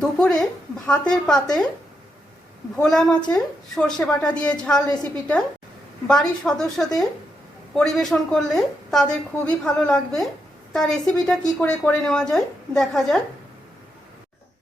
দুপুরে ভাতের পাতে ভোলা মাছের সর্ষে বাটা দিয়ে ঝাল রেসিপিটা বাড়ির সদস্যদের পরিবেশন করলে তাদের খুবই ভালো লাগবে। তার রেসিপিটা কি করে করে নেওয়া যায় দেখা যাক।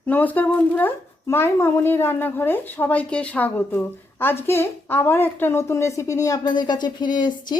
নমস্কার বন্ধুরা, মায়ের মামনির রান্নাঘরে সবাইকে স্বাগত। আজকে আবার একটা নতুন রেসিপি নিয়ে আপনাদের কাছে ফিরে এসেছি।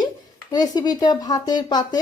রেসিপিটা ভাতের পাতে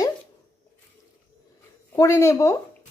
করে নেব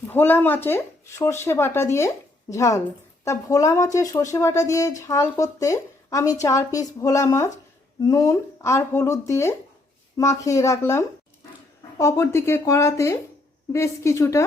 ভোলা মাছের সর্ষে বাটা দিয়ে ঝাল। তা ভোলা মাছের সর্ষে বাটা দিয়ে ঝাল করতে আমি চার পিস ভোলা মাছ, নুন আর হলুদ দিয়ে মাখিয়ে রাখলাম। অপরদিকে কড়াতে বেশ কিছুটা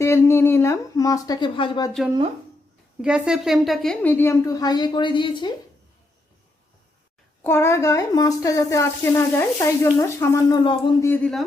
তেল নিয়ে নিলাম মাছটাকে ভাজবার জন্য। গ্যাসের ফ্লেমটাকে মিডিয়াম টু হাইয়ে করে দিয়েছি। কড়ার গায়ে মাছটা যাতে আটকে না যায়, তাই জন্য সামান্য লবণ দিয়ে দিলাম।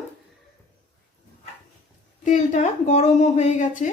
তেলটা গরমও হয়ে গেছে।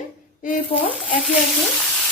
এরপর একে একে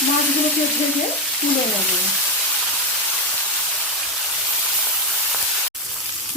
মাছগুলোকে ভেজে তুলে নেব।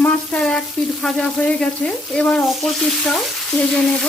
মাছটার এক পিঠ ভাজা হয়ে গেছে, এবার অপর পিঠটাও ভেজে নেব।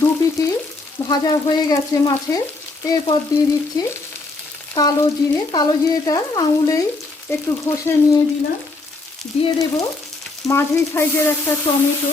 দু পিঠি ভাজা হয়ে গেছে মাছের, এরপর দিয়ে দিচ্ছি কালো জিরে। কালো জিরেটা আঙুলেই একটু ঘষে নিয়ে দিলাম। দিয়ে দেব মাঝারি সাইজের একটা টমেটো।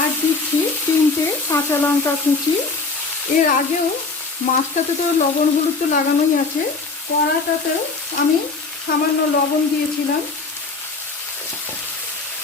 আর দিচ্ছি তিনটে কাঁচা লঙ্কা কুচি। এর আগেও মাছটাতে তো লবণ হলুদ তো লাগানোই আছে, কড়াটাতেও আমি সামান্য লবণ দিয়েছিলাম।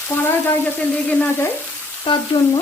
কড়ার গায়ে যাতে লেগে না যায়, তার জন্য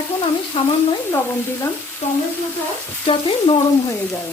এখন আমি সামান্যই লবণ দিলাম। টমেটোটা যাতে নরম হয়ে যায়।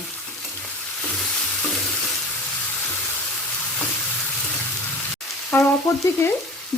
আর অপরদিকে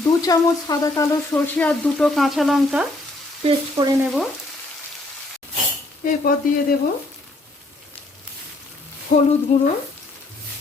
দু চামচ সাদা কালো সর্ষে আর দুটো কাঁচা লঙ্কা পেস্ট করে নেব। এরপর দিয়ে দেব হলুদ গুঁড়ো,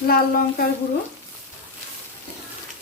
লাল লঙ্কার গুঁড়ো।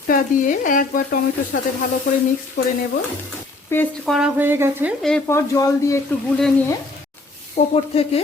টা দিয়ে একবার টমেটোর সাথে ভালো করে মিক্স করে নেব। পেস্ট করা হয়ে গেছে। এরপর জল দিয়ে একটু গুলে নিয়ে ওপর থেকে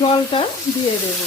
জলটা দিয়ে দেব।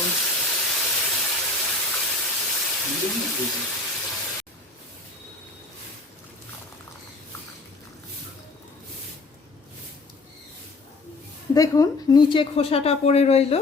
দেখুন, নিচে খোসাটা পড়ে রইল।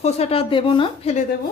খোসাটা দেব না, ফেলে দেব।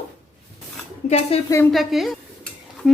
গ্যাসের ফ্লেমটাকে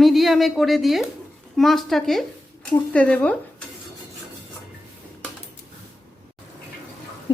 মিডিয়ামে করে দিয়ে মাছটাকে ফুটতে দেব।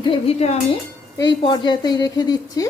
গ্রেভিটা আমি এই পর্যায়েতেই রেখে দিচ্ছি।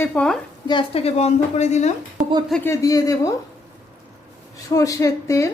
এরপর গ্যাসটাকে বন্ধ করে দিলাম। উপর থেকে দিয়ে দেব সর্ষের তেল।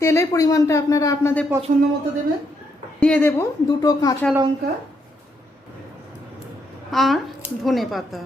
তেলের পরিমাণটা আপনারা আপনাদের পছন্দ মতো দেবেন। দিয়ে দেব দুটো কাঁচা লঙ্কা। আর ধনে পাতা।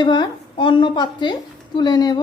এবার অন্য পাত্রে তুলে নেব।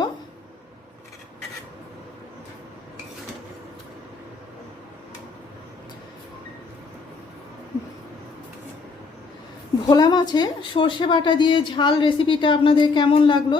ভোলা মাছে সর্ষে বাটা দিয়ে ঝাল রেসিপিটা আপনাদের কেমন লাগল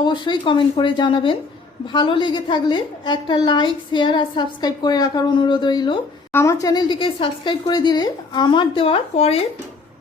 অবশ্যই কমেন্ট করে জানাবেন। ভালো লেগে থাকলে একটা লাইক শেয়ার আর সাবস্ক্রাইব করে রাখার অনুরোধ রইল। আমার চ্যানেলটিকে সাবস্ক্রাইব করে দিলে আমার দেওয়ার পরে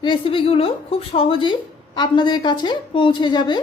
রেসিপিগুলো খুব সহজেই আপনাদের কাছে পৌঁছে যাবে।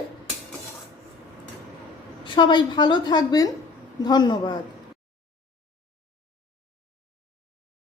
সবাই ভালো থাকবেন। ধন্যবাদ।